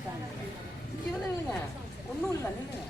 இருக்காங்க இங்கே இல்லைங்க ஒன்றும் இல்லை நில்லுங்க.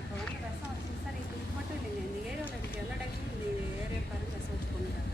இப்போ வந்து ரசம் சார் இது மட்டும் இல்லைங்க. இந்த ஏரியாவில் இருக்க எல்லா டாக்டரும் இந்த ஏரியா பாருங்க சோர்ஸ் பண்ணுறாங்க.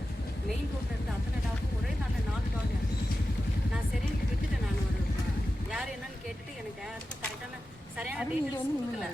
மெயின் ரோட்டில் இருக்க. அத்தனை டாக்கும் ஒரே நாளில் நாலு டாக் நான் சரி எனக்கு நான் ஒரு யார் என்னன்னு கேட்டுட்டு எனக்கு யாருக்கும் கரெக்டான சரியான டீட்டெயில்ஸ் கொடுக்கல.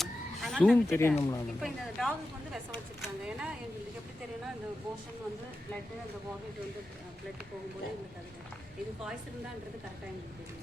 அதனால இப்போ இந்த டாகுக்கு வந்து விஷம் வச்சுருக்காங்க. ஏன்னா எங்களுக்கு எப்படி தெரியும்னா இந்த போஷன் வந்து பிளட்டு அந்த வாமிட் வந்து பிளட்டு போகும்போது எங்களுக்கு அது இது பாய்சன் கரெக்டாக எங்களுக்கு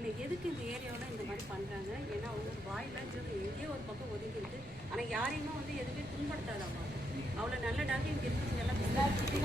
இல்லை எதுக்கு இந்த ஏரியாவில் இந்த மாதிரி பண்ணுறாங்க ஏன்னா அவங்க வாயில் ஜீவன் எங்கேயோ ஒரு பக்கம் ஒதுங்கி ஆனால் யாரையுமே வந்து எதுவுமே புண்படுத்தாதாமா அவ்வளோ நல்ல டாக்டர் இங்கே இருக்கிறவங்க எல்லாம்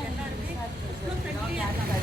எல்லாருமே இவ்வளோ ஃப்ரெண்ட்லியாக இருக்காங்க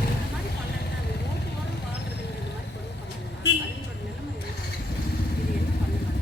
இந்த மாதிரி பண்ணாங்கன்னா அந்த ரோட்டு ஓரம் வாழ்றது இந்த மாதிரி கொடுமை பண்ணாங்கன்னா அதுங்களோட நிலைமை என்ன ஆகும்? இது என்ன பண்ணலாம்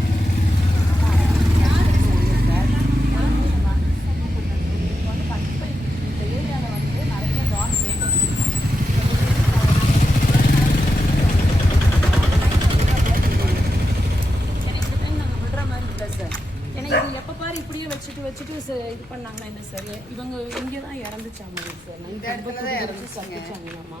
எனக்கு டைம் நாங்கள் விடுற மாதிரி இல்லை சார். ஏன்னா இது எப்போ பாரு இப்படியே வச்சுட்டு வச்சுட்டு ச- இது பண்ணாங்கன்னா என்ன சார்? இவங்க இங்கே தான் இறந்துச்சாங்க சார்? இந்த இடத்துல தான் இறந்துச்சுங்க. சந்திச்சாங்களாம்மா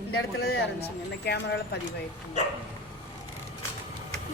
இந்த இடத்துல தான் இருந்துச்சுங்க இந்த கேமரால பதிவாயிருக்கு.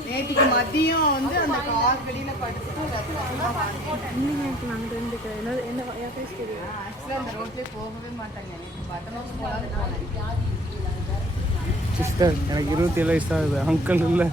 நேற்றுக்கு மதியம் வந்து அந்த கார் வெளியில படுத்துட்டு ஆக்சுவலாக அந்த ரோட்லேயே போகவே மாட்டாங்க. பத்தனோஸ் போகலான்னு போனேன் சிஸ்டர் எனக்கு இருபத்தி ஏழு வயசு ஆகுது. அங்கிள் இல்லை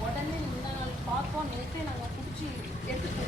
உடனே இந்த நாள் நேற்றே நாங்கள் பிடிச்சி எடுத்துட்டு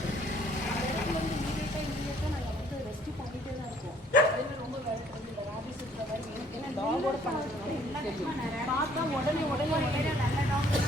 அந்த இடத்துல வந்து இமீடியட்டாக இமீடியட்டாக நாங்கள் வந்து ரெஸ்டி பண்ணிட்டே தான் இருக்கோம். அதில் ரொம்ப வளர்க்குறது இந்த ராபிஸ் இருக்கிற மாதிரி ஏன்னா- டாகோட பண்ணுறதுனால பார்த்தா உடனே உடனே உடனே நல்ல டாக்டர்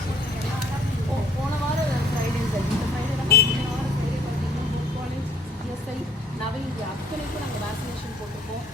ஓ போன வாரம் ஃப்ரைடே சார். இந்த ஃப்ரைடே தான் போன வாரம் ஃப்ரைடே பார்த்தீங்கன்னா காலேஜ் சிஎஸ்ஐ நவீன் அத்தனைக்கும் நாங்கள் வேக்சினேஷன் போட்டிருக்கோம்.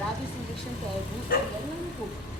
ராபிஸ் இன்ஜெக்ஷன் பூஸ்டர் எல்லாமே போட்டிருக்கோம்.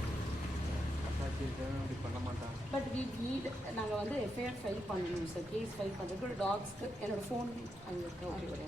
அப்படி பண்ண பட் வி நீட் நாங்கள் வந்து எஃப்ஐஆர் ஃபைல் பண்ணணும் சார் கேஸ் ஃபைல் பண்ணுறதுக்கு டாக்ஸ்க்கு என்னோட ஃபோன் அங்கே இருக்கு. ஓகே ஒரு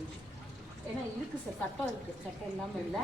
ஏன்னா இருக்குது சார் சட்டம் இருக்குது சட்டம் இல்லாமல் இல்லை.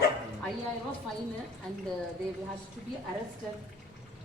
ஐயாயிரரூபா fine and they has to be arrested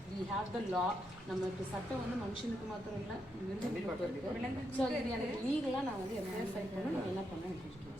we have the law நமக்கு சட்டம் வந்து மனுஷனுக்கு மாத்திரம் இல்லை மிருகங்களுக்கு இருக்கு. ஸோ இது எனக்கு லீகலாக நான் வந்து எஃப்ஐஆர் ஃபைல் பண்ண நான் என்ன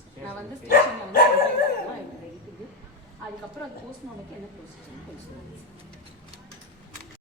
சார் நான் வந்து ஸ்டேஷனில் வந்து எனக்கு இருக்குது அதுக்கப்புறம் அது போஸ்ட்மார்ட்டத்துக்கு என்ன ப்ரொசீஜர் கொஞ்சம்